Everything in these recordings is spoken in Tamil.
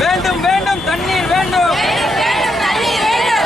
வேண்டும் வேண்டும் தண்ணீர் வேண்டும்.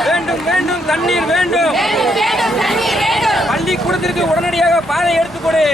வேண்டும் வேண்டும் தண்ணீர் வேண்டும். பள்ளிக்கூடத்திற்கு உடனடியாக பாதை எடுத்துக்கொடு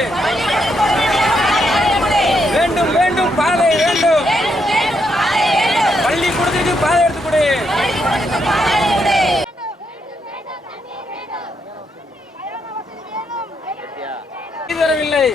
செய்து தரவில்லை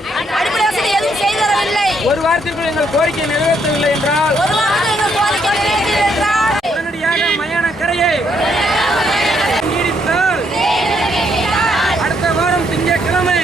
ஒரு வாரத்திற்குள் எங்கள் கோரிக்கை நிறைவேற்றவில்லை என்றால் உடனடியாக மயான கரையை நீடித்தால் அடுத்த வாரம் திங்கட்கிழமை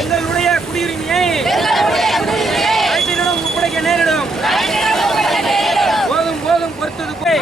எங்களுடைய குடியுரிமையை கலெக்டரிடம் ஒப்படைக்க நேரிடும். போதும் போதும் பொறுத்தது போய்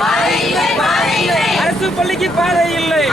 அரசு பள்ளிக்கு பாதை இல்லை.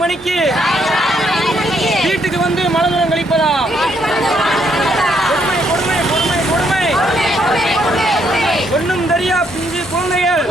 மணிக்கு வீட்டுக்கு வந்து மலர்ந்தனம் கழிப்பதா? கொடுமை கொடுமை கொடுமை கொடுமை ஒன்றும் தெரியா பிஞ்சு குழந்தைகள்.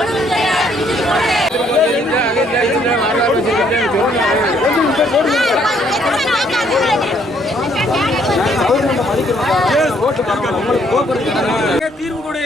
தீர்வு கொடு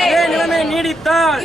இதே நிலைமை நீடித்தால்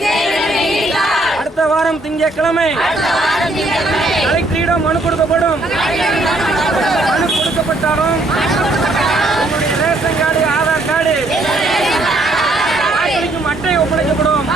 அடுத்த வாரம் திங்கட்கிழமை கலெக்டரிடம் மனு கொடுக்கப்படும். மனு கொடுக்கப்பட்டாலும் உங்களுடைய ரேஷன் கார்டு ஆதார் கார்டு வாக்களிக்கும் அட்டை ஒப்படைக்கப்படும்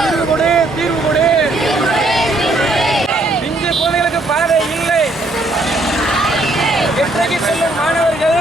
தீர்வு கொடு தீர்வு கொடு பிஞ்சு குழந்தைகளுக்கு பாதை இல்லை எட்டரைக்கு செல்லும் மாணவர்கள்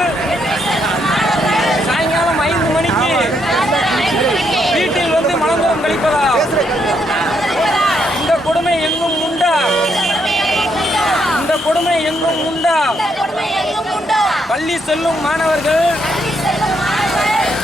சாயங்காலம் ஐந்து மணிக்கு வீட்டில் வந்து மலர்ந்தரம் கழிப்பதா இந்த கொடுமை எங்கும் உண்டா இந்த கொடுமை எங்கும் உண்டா பள்ளி செல்லும் மாணவர்கள்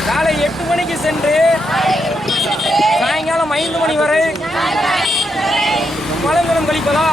காலை எட்டு மணிக்கு சென்று சாயங்காலம் ஐந்து மணி வரை மலர்ந்தரம் கழிப்பதா?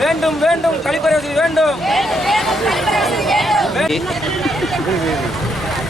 வேண்டும் வேண்டும் கழிப்பறை வசதி வேண்டும்.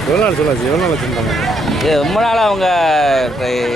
எவ்வளோ நாள் சொல்லாச்சு? எவ்வளோ நாள் வச்சுருந்தாங்க? இது ரொம்ப நாளாக அவங்க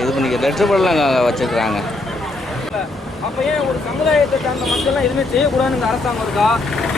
இது பண்ணி லெட்டர் போடலாம் வச்சுருக்குறாங்க. அப்போ ஏன் ஒரு சமுதாயத்தை சார்ந்த மக்கள்லாம் எதுவுமே செய்யக்கூடாதுன்னு அரசாங்கம் இருக்கா?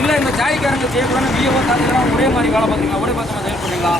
இல்லை இந்த சாய்க்காரங்க செய்யக்கூடாதுன்னு பிஏஓ தாண்டிலாம் ஒரே மாதிரி வேலை பார்க்குறீங்களா? ஒரே பசங்க செயல் பண்ணீங்களா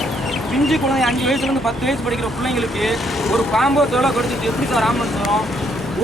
பிஞ்சு குழந்தை அஞ்சு வயசுலேருந்து பத்து வயசு படிக்கிற பிள்ளைங்களுக்கு ஒரு பாம்போ தோலை கொடுத்துட்டு எப்படி சார் ஆம்புலன்ஸ் வரும்?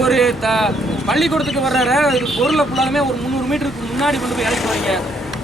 ஒரு த பள்ளிக்கூடத்துக்கு வர்ற பொருளை ஃபுல்லாலுமே ஒரு முந்நூறு மீட்டருக்கு முன்னாடி கொண்டு போய் இறக்கி வரீங்க.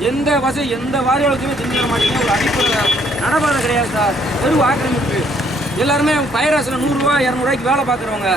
எந்த வசதி எந்த வாரியாளத்துமே செஞ்சு தர மாட்டீங்க ஒரு அடிப்படை நடபாதை கிடையாது சார். தெரு ஆக்கிரமிப்பு. எல்லாருமே பயிராசில் நூறுரூவா இரநூறுவாய்க்கு வேலை பார்க்குறவங்க.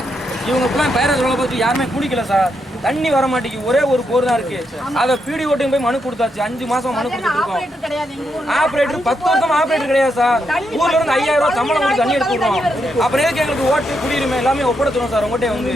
இவங்க ஃபுல்லாக வேலை பார்த்து யாருமே குடிக்கல சார். தண்ணி வர மாட்டேங்குது. ஒரே ஒரு போர் தான் இருக்கு. அதை பிடி ஓட்டையும் போய் மனு கொடுத்தாச்சு. அஞ்சு மாசம் மனு கொடுத்துருக்கோம் ஆபரேட்டர் பத்து வருஷம் ஆபரேட்டர் கிடையாது சார். ஊர்ல இருந்து ஐயாயிரம் ரூபாய் சம்பளம் கொடுத்து தண்ணி எடுத்துடுறோம் அப்புறம் எதுக்கு எங்களுக்கு ஓட்டு குடியுரிமை? எல்லாமே ஒப்படைச்சிடும் சார் உங்கள்கிட்ட வந்து.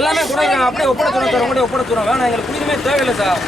எல்லாமே கொடுக்குறாங்க. அப்படியே ஒப்படைச்சிடும் சார் உங்கள்கிட்ட ஒப்படைச்சிடும் வேணாம் எங்களுக்கு குடியுரிமை தேவையில்லை சார்.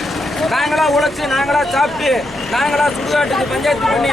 நாங்களா உழைச்சு நாங்களா சாப்பிட்டு நாங்களா சுடுகாட்டுக்கு பஞ்சாயத்து பண்ணி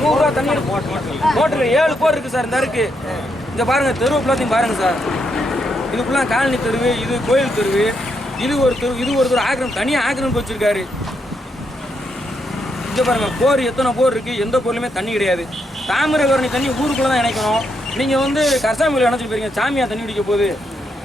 நூறுரூவா தண்ணி மோட்டர். ஏழு போர் இருக்கு சார் இந்த இருக்கு இங்க பாருங்க தெருவு ஃபுல்லாத்தையும் பாருங்க சார். இது ஃபுல்லாக காலனி தெருவு இது கோயில் தெருவு இது ஒரு தெரு இது ஒரு தெரு ஆக்கிரம் தனியாக ஆக்கிரமிப்பு வச்சிருக்காரு. இங்க பாருங்க போர் எத்தனை போர் இருக்கு? எந்த போர்லையுமே தண்ணி கிடையாது. தாமிரபரணி தண்ணி ஊருக்குள்ளே தான் இணைக்கணும். நீங்கள் வந்து கசாமியில் இணைச்சிட்டு போயிருங்க சாமியாக தண்ணி குடிக்க போகுது.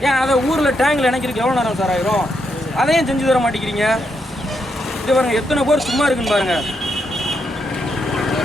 ஏன் அதை ஊரில் டேங்கில் இணைக்கிறதுக்கு எவ்வளோ நேரம் சார் ஆயிரும்? அதையும் செஞ்சு தர மாட்டேங்கிறீங்க. இங்கே பாருங்க எத்தனை போர் சும்மா இருக்குன்னு பாருங்க.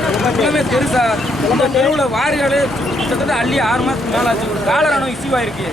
எல்லாமே தெரு சார் இந்த தெருவில் வாரிகள் கிட்டத்தட்ட அள்ளி ஆறு மாதத்துக்கு மேலே ஆச்சு ஒரு காலரா நோய் இஷ்யூ ஆயிருக்கு.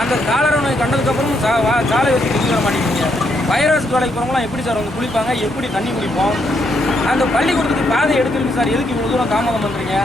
அந்த காலரா நோய் கண்டதுக்கப்புறம் சா வா- சாலை வச்சு செஞ்சு மாட்டேங்கிறீங்க. வைரஸ் வேலைக்கு போகிறவங்களாம் எப்படி சார் வந்து குளிப்பாங்க? எப்படி தண்ணி குளிப்போம் அந்த பள்ளிக்கூடத்துக்கு பாதை எடுத்துருக்கு சார் எதுக்கு இவ்வளோ தூரம் தாமதம் பண்ணுறீங்க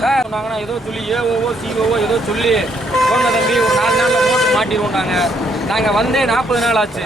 சார் சொன்னாங்கன்னா ஏதோ சொல்லி ஏஓஓ சிஓஓ ஏதோ சொல்லி போன தம்பி ஒரு நாலு நாளில் போட்டு மாட்டிடுவோம் நாங்கள் நாங்கள் வந்தே நாற்பது நாள் ஆச்சு.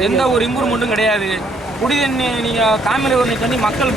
எந்த ஒரு இம்ப்ரூவ்மெண்ட்டும் கிடையாது. குடி தண்ணி நீங்கள் தாமிரபரணி தண்ணி மக்கள்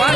வார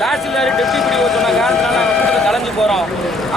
தாசில்தார் டெப்டி குடி சொன்ன காரணத்தினால நாங்கள் கூட்டத்தை கலைஞ்சு போகிறோம்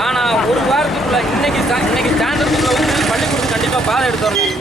ஆனால் ஒரு வாரத்துக்குள்ள இன்னைக்கு இன்னைக்கு சாயந்தரத்துக்குள்ள வந்து பள்ளிக்கூடத்துக்கு கண்டிப்பாக பாதை எடுத்து வரணும்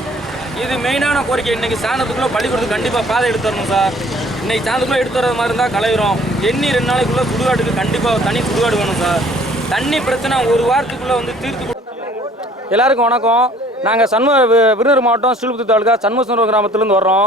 இது மெயினான கோரிக்கை இன்னைக்கு சாயந்தரத்துக்குள்ள பள்ளிக்கூடத்துக்கு கண்டிப்பாக பாதை எடுத்து வரணும் சார் இன்னைக்கு சாயந்தரத்துக்குள்ள எடுத்து வர மாதிரி இருந்தால் கலையிறோம் எண்ணி ரெண்டு நாளைக்குள்ள சுடுகாட்டுக்கு கண்டிப்பாக தனி சுடுகாடு வேணும் சார் தண்ணி பிரச்சனை ஒரு வாரத்துக்குள்ள வந்து தீர்த்து கொடு- எல்லாருக்கும் வணக்கம். நாங்கள் சண்முக விருதுநகர் மாவட்டம் ஸ்ரீபுத்தூர் தாலுகா சண்முகசுந்தரம் கிராமத்துலேருந்து வர்றோம்.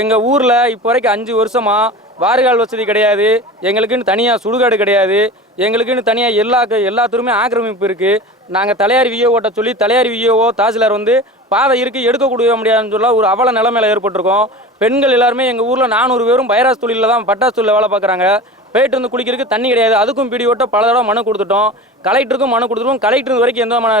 எங்கள் ஊரில் இப்போ வரைக்கும் அஞ்சு வருஷமாக வாரிகால் வசதி கிடையாது. எங்களுக்குன்னு தனியாக சுடுகாடு கிடையாது. எங்களுக்குன்னு தனியாக எல்லா எல்லாத்துக்குமே ஆக்கிரமிப்பு இருக்குது நாங்கள் தலையாரி விஏ ஓட்ட சொல்லி தலையாரி விஏஓ தாசிலார் வந்து பாதை இருக்குது எடுக்க கொடுக்க முடியாதுன்னு சொல்ல ஒரு அவல நிலைமையில ஏற்பட்டிருக்கோம். பெண்கள் எல்லாருமே எங்கள் ஊரில் நானூறு பேரும் பைராஸ் தொழிலில் தான் பட்டாசு தொழிலில் வேலை பார்க்குறாங்க. போயிட்டு வந்து குளிக்கிறதுக்கு தண்ணி கிடையாது. அதுக்கும் பிடி ஓட்ட பல தடவை மனு கொடுத்துட்டோம். கலெக்டருக்கும் மனு கொடுத்துருவோம். கலெக்டர் வரைக்கும் எந்த விதமான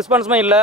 ரெஸ்பான்ஸுமே இல்லை.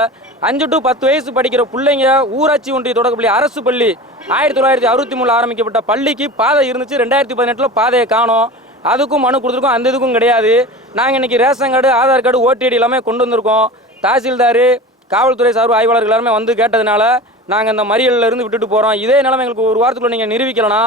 அஞ்சு டு பத்து வயசு படிக்கிற பிள்ளைங்க ஊராட்சி ஒன்றிய தொடக்கப்பள்ளி அரசு பள்ளி ஆயிரத்தி தொள்ளாயிரத்தி அறுபத்தி மூணில் ஆரம்பிக்கப்பட்ட பள்ளிக்கு பாதை இருந்துச்சு. ரெண்டாயிரத்தி பதினெட்டில் பாதையை காணோம். அதுக்கும் மனு கொடுத்துருக்கோம். அந்த இதுக்கும் கிடையாது. நாங்கள் இன்னைக்கு ration card Aadhaar card OTT எல்லாமே கொண்டு வந்திருக்கோம். தாசில்தார் காவல்துறை சார்பு ஆய்வாளர்கள் எல்லாருமே வந்து கேட்டதுனால நாங்கள் இந்த மறியலில் இருந்து விட்டுட்டு போகிறோம் இதே நிலைமை எங்களுக்கு ஒரு வாரத்துக்குள்ள நீங்கள் நிரூபிக்கலனா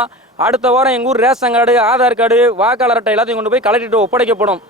அடுத்த வாரம் எங்கள் ஊர் ரேஷன் கார்டு ஆதார் கார்டு வாக்காளர் அட்டை எல்லாத்தையும் கொண்டு போய் கலெக்டர்கிட்ட ஒப்படைக்கப்படும்.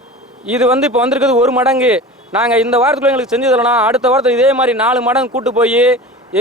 இது வந்து இப்போ வந்திருக்கிறது ஒரு மடங்கு. நாங்கள் இந்த வாரத்துக்குள்ள எங்களுக்கு செஞ்சு தரலாம் அடுத்த வாரத்தில் இதே மாதிரி நாலு மடங்கு கூட்டு போய்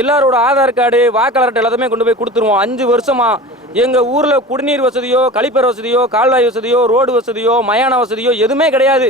எல்லாரோட ஆதார் கார்டு வாக்காளர் அட்டை எல்லாத்தையுமே கொண்டு போய் கொடுத்துருவோம். அஞ்சு வருஷமாக எங்கள் ஊரில் குடிநீர் வசதியோ கழிப்பறை வசதியோ கால்வாய் வசதியோ ரோடு வசதியோ மயான வசதியோ எதுவுமே கிடையாது.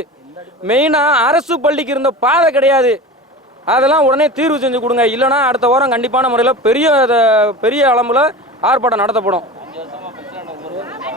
மெயினாக அரசு பள்ளிக்கு இருந்த பாதை கிடையாது. அதெல்லாம் உடனே தீர்வு செஞ்சு கொடுங்க. இல்லைனா அடுத்த வாரம் கண்டிப்பான முறையில் பெரிய பெரிய அளவில் ஆர்ப்பாட்டம் நடத்தப்படும்.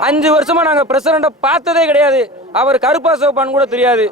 அஞ்சு வருஷமா நாங்கள் பிரசிடண்ட்டை பார்த்ததே கிடையாது. அவர் கருப்பா சிவப்பான்னு கூட தெரியாது.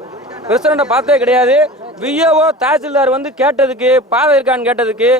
பிரசிடண்ட்டை பார்த்ததே கிடையாது. விஏஓ தாசில்தார் வந்து கேட்டதுக்கு பாதை இருக்கான்னு கேட்டதுக்கு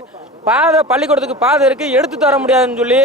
பாதை பள்ளிக்கூடத்துக்கு பாதை இருக்கு எடுத்து தர முடியாதுன்னு சொல்லி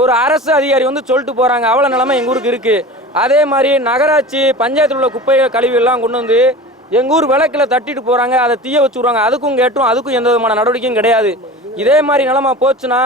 ஒரு அரசு அதிகாரி வந்து சொல்லிட்டு போறாங்க. அவ்வளோ நிலைமை எங்கள் ஊருக்கு இருக்கு. அதே மாதிரி நகராட்சி பஞ்சாயத்தில் உள்ள குப்பை கழிவு எல்லாம் கொண்டு வந்து எங்கள் ஊர் விளக்கில் தட்டிட்டு போகிறாங்க அதை தீய வச்சு விடுவாங்க. அதுக்கும் கேட்டும் அதுக்கும் எந்த விதமான நடவடிக்கையும் கிடையாது. இதே மாதிரி நிலமை போச்சுன்னா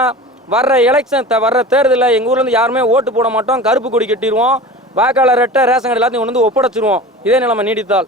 வர்ற எலெக்ஷன் வர்ற தேர்தலில் எங்கள் ஊர்லேருந்து யாருமே ஓட்டு போட மாட்டோம் கருப்பு கொடி கட்டிடுவோம் வாக்காளர் ரெட்டை ரேஷன் கார்டு எல்லாத்தையும் கொண்டு வந்து ஒப்படைச்சிருவோம். இதே நிலைமை நீடித்தால்.